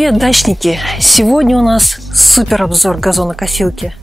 Привет, дачники! Сегодня у нас супер обзор газонокосилки.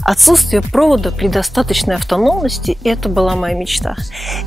Отсутствие провода при достаточной автономности – это была моя мечта.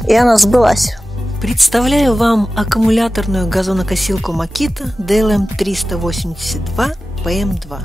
И она сбылась. Представляю вам аккумуляторную газонокосилку Makita DLM 382 PM2.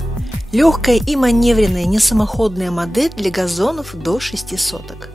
Легкая и маневренная несамоходная модель для газонов до 6 соток.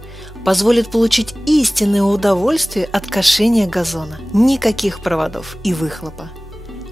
Позволит получить истинное удовольствие от кошения газона. Никаких проводов и выхлопа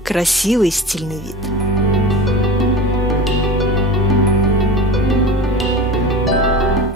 красивый стильный вид.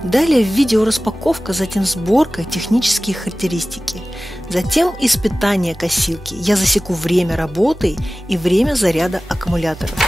Далее видео распаковка, затем сборка, технические характеристики. Затем испытание косилки. Я засеку время работы и время заряда аккумуляторов.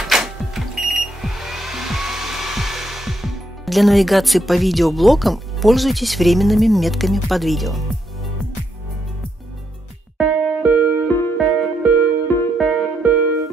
Для навигации по видеоблокам пользуйтесь временными метками под видео.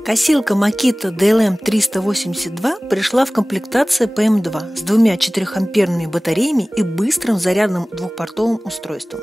Косилка Makita DLM 382 пришла в комплектации PM2 с двумя 4-амперными батареями и быстрым зарядным двухпортовым устройством.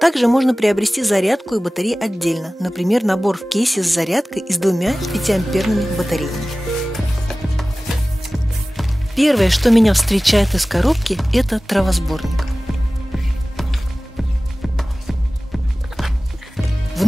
Также можно приобрести зарядку и батареи отдельно, например, набор в кейсе с зарядкой и с двумя 5-амперными батареями. Первое, что меня встречает из коробки, это травосборник.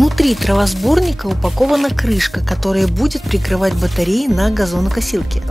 Внутри травосборника упакована крышка, которая будет прикрывать батареи на газонокосилке.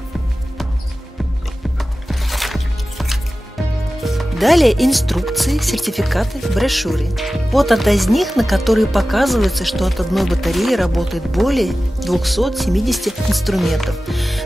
Далее инструкции, сертификаты, брошюры. Вот одна из них, на которой показывается, что от одной батареи работает более 270 инструментов.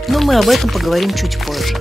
Но мы об этом поговорим чуть позже.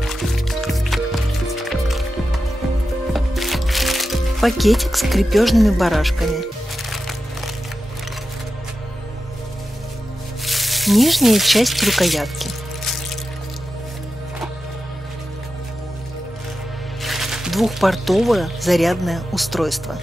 Пакетик с крепежными барашками. Нижняя часть рукоятки. Двухпортовое зарядное устройство.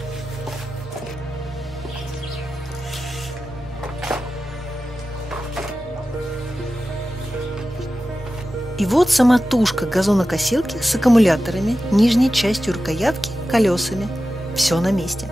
И вот самотушка газонокосилки с аккумуляторами, нижней частью рукоятки, колесами. Все на месте.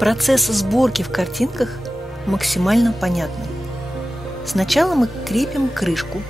Процесс сборки в картинках максимально понятный. Сначала мы крепим крышку.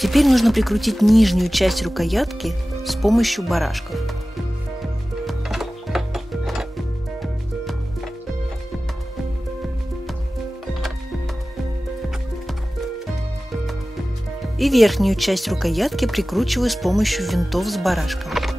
Теперь нужно прикрутить нижнюю часть рукоятки с помощью барашков. И верхнюю часть рукоятки прикручиваю с помощью винтов с барашком.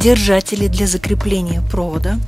Держатели для закрепления провода,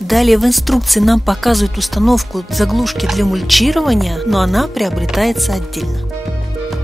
Далее в инструкции нам показывают установку заглушки для мульчирования, но она приобретается отдельно.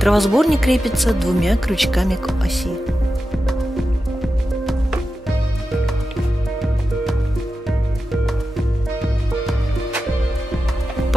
Травосборник крепится двумя крючками к оси.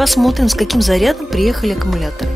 Посмотрим, с каким зарядом приехали аккумуляторы.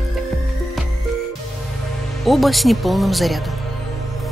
Оба с неполным зарядом.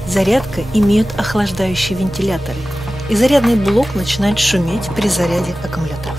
Зарядка имеет охлаждающие вентиляторы, и зарядный блок начинает шуметь при заряде аккумуляторов.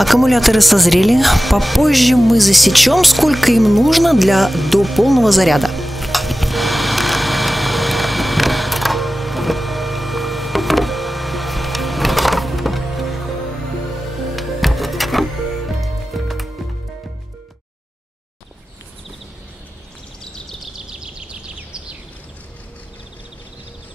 Аккумуляторы созрели. Попозже мы засечем, сколько им нужно для до полного заряда.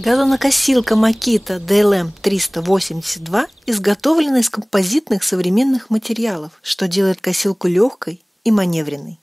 Газонокосилка Makita DLM 382 изготовлена из композитных современных материалов, что делает косилку легкой и маневренной.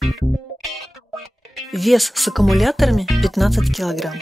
Вес с аккумуляторами 15 кг.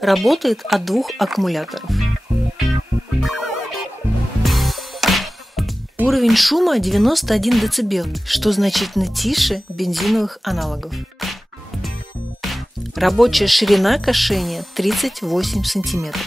Работает от двух аккумуляторов. уровень шума 91 дБ, что значительно тише бензиновых аналогов. Рабочая ширина кошения 38 см.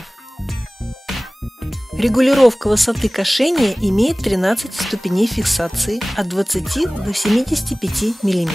Регулировка высоты кошения имеет 13 ступеней фиксации от 20 до 75 мм.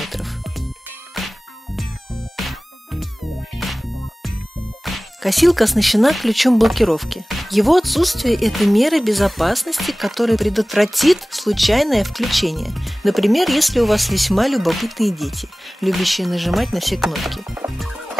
Косилка оснащена ключом блокировки. Его отсутствие – это мера безопасности, которая предотвратит случайное включение. Например, если у вас весьма любопытные дети, любящие нажимать на все кнопки.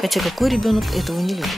Хотя какой ребенок этого не любит?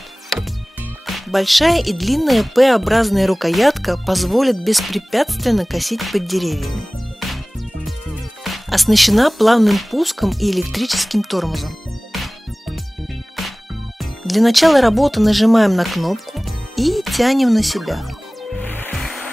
Большая и длинная П-образная рукоятка позволит беспрепятственно косить под деревьями. Оснащена плавным пуском и электрическим тормозом. Для начала работы нажимаем на кнопку и тянем на себя.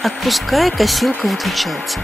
Отпуская, косилка выключается.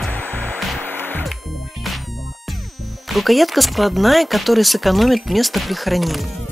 Рукоятка складная, которая сэкономит место при хранении.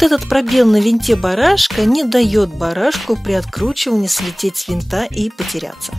Вот этот пробел на винте барашка не дает барашку при откручивании слететь с винта и потеряться.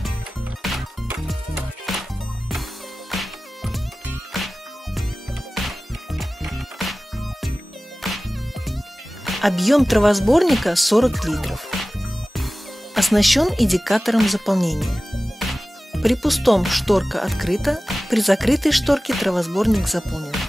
Объем травосборника 40 литров. Оснащен индикатором заполнения. При пустом шторка открыта, при закрытой шторке травосборник заполнен.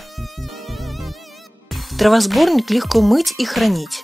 Травосборник легко мыть и хранить.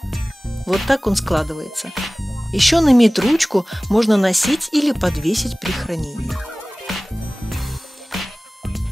Вот так он складывается. Еще он имеет ручку, можно носить или подвесить при хранении.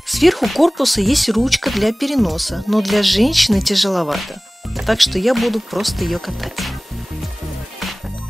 Сверху корпуса есть ручка для переноса, но для женщины тяжеловато, так что я буду просто ее катать.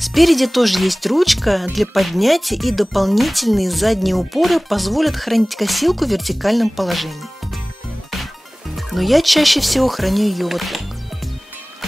Спереди тоже есть ручка для поднятия и дополнительные задние упоры позволят хранить косилку в вертикальном положении но я чаще всего храню ее вот так.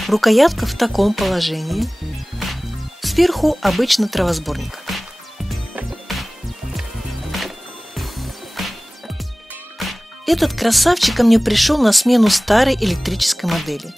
Рукоятка в таком положении. Сверху обычно травосборник. Этот красавчик ко мне пришел на смену старой электрической модели.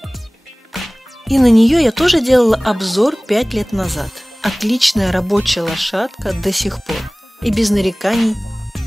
И на нее я тоже делала обзор 5 лет назад. Отличная рабочая лошадка до сих пор. И без нареканий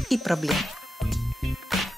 и проблем.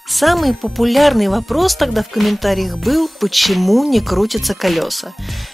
Самый популярный вопрос тогда в комментариях был, почему не крутятся колеса.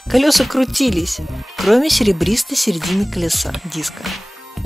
Колеса крутились, кроме серебристой середины колеса, диска.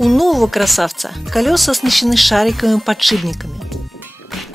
У нового красавца колеса оснащены шариковыми подшипниками.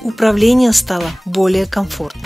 Управление стало более комфортным.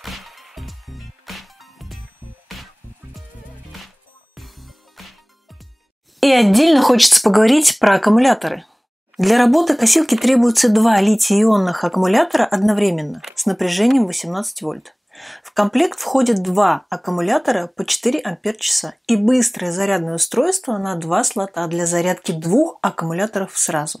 И отдельно хочется поговорить про аккумуляторы – для работы косилки требуется два литий-ионных аккумулятора одновременно с напряжением 18 вольт. В комплект входят два аккумулятора по 4 ампер-часа и быстрое зарядное устройство на два слота для зарядки двух аккумуляторов сразу.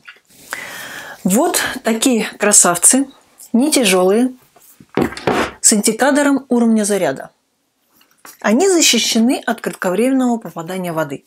Вот такие красавцы, не тяжелые, с индикатором уровня заряда. Они защищены от кратковременного попадания воды.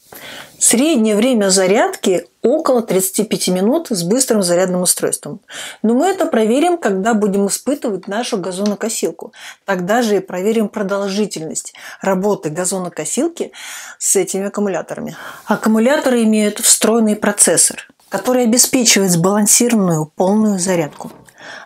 Среднее время зарядки около 35 минут с быстрым зарядным устройством. Но мы это проверим, когда будем испытывать нашу газонокосилку. Тогда же и проверим продолжительность работы газонокосилки с этими аккумуляторами. Аккумуляторы имеют встроенный процессор, который обеспечивает сбалансированную полную зарядку.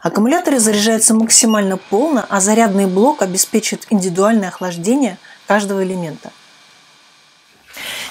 Аккумуляторы заряжаются максимально полно, а зарядный блок обеспечивает индивидуальное охлаждение каждого элемента.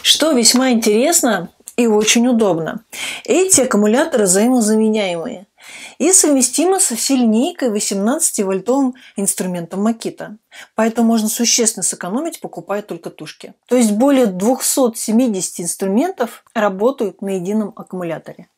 Что весьма интересно и очень удобно. Эти аккумуляторы взаимозаменяемые и совместимы со всей линейкой 18-вольтовым инструментом Makita. Поэтому можно существенно сэкономить, покупая только тушки. То есть более 270 инструментов работают на едином аккумуляторе.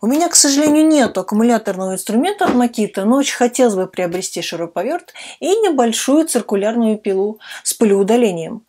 У меня, к сожалению, нет аккумуляторного инструмента от Makita, но очень хотелось бы приобрести шуруповерт и небольшую циркулярную пилу с пылеудалением.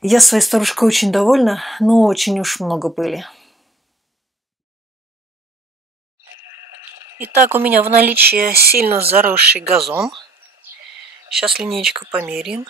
Я своей старушкой очень довольна, но очень уж много пыли. Итак, у меня в наличии сильно заросший газон. Сейчас линейку померяем.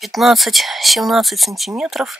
15-17 сантиметров,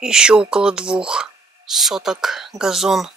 еще около двух соток газон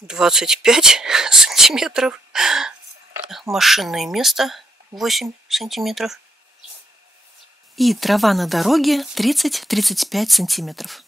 25 сантиметров. Машинное место 8 сантиметров. И трава на дороге 30-35 сантиметров.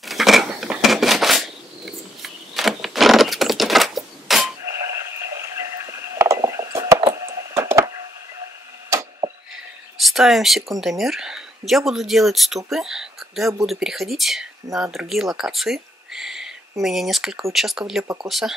Ставим секундомер. Я буду делать стопы, когда буду переходить на другие локации. У меня несколько участков для покоса.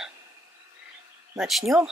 Начнем.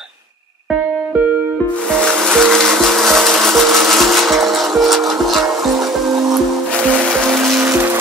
Если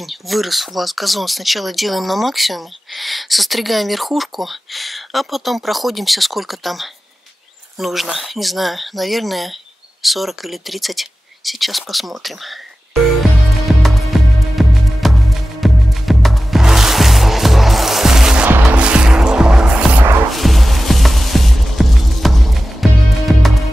очень вырос у вас газон, сначала делаем на максимуме, состригаем верхушку, а потом проходимся сколько там нужно. Не знаю, наверное, 40 или 30. Сейчас посмотрим.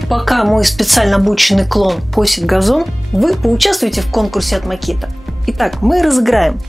Пока мой специально обученный клон косит газон, вы поучаствуйте в конкурсе от Макита. Итак, мы разыграем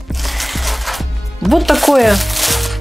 вот такое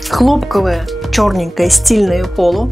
хлопковое, черненькое, стильное поло.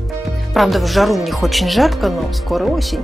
Правда, в жару у них очень жарко, но скоро осень.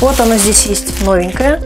Вот оно здесь есть новенькое.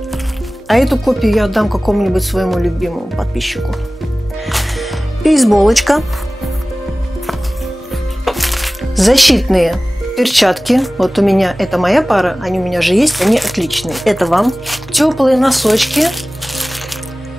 А эту копию я отдам какому-нибудь своему любимому подписчику. Бейсболочка. Защитные перчатки. Вот у меня это моя пара, они у меня же есть, они отличные. Это вам. Теплые носочки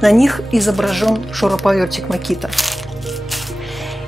на них изображен шуруповертик Макита.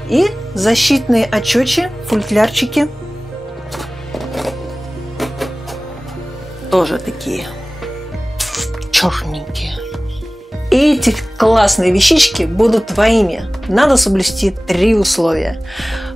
И защитные очечи, футлярчики. Тоже такие черненькие. И эти классные вещички будут твоими. Надо соблюсти три условия.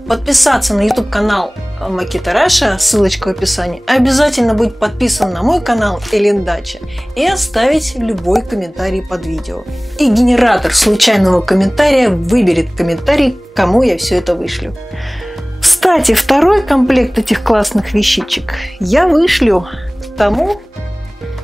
Подписаться на YouTube канал Макита Раша, ссылочка в описании. Обязательно быть подписан на мой канал Элин Дача и оставить любой комментарий под видео. И генератор случайного комментария выберет комментарий, кому я все это вышлю. Кстати, второй комплект этих классных вещичек я вышлю тому,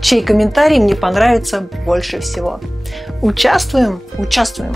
чей комментарий мне понравится больше всего. Участвуем, участвуем.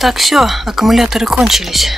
Так, все, аккумуляторы кончились.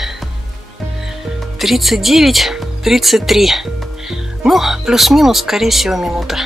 39, 33. Ну, плюс-минус, скорее всего, минута.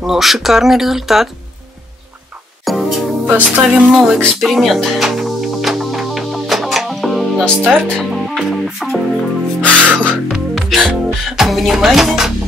Но шикарный результат. Поставим новый эксперимент. На старт. Фу. Внимание.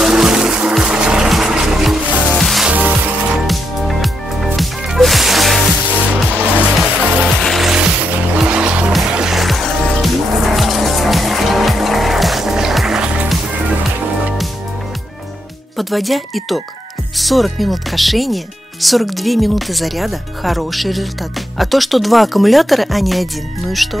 Подводя итог, 40 минут кошения, 42 минуты заряда – хороший результат. А то, что два аккумулятора, а не один, ну и что?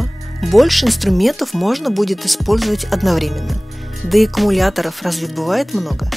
Больше инструментов можно будет использовать одновременно. Да и аккумуляторов разве бывает много?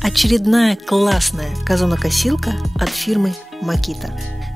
Очередная классная газонокосилка от фирмы Makita.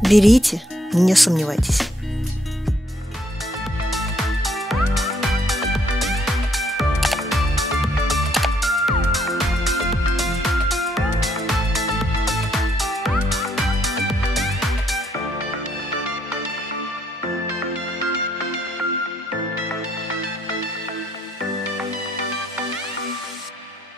Берите, не сомневайтесь.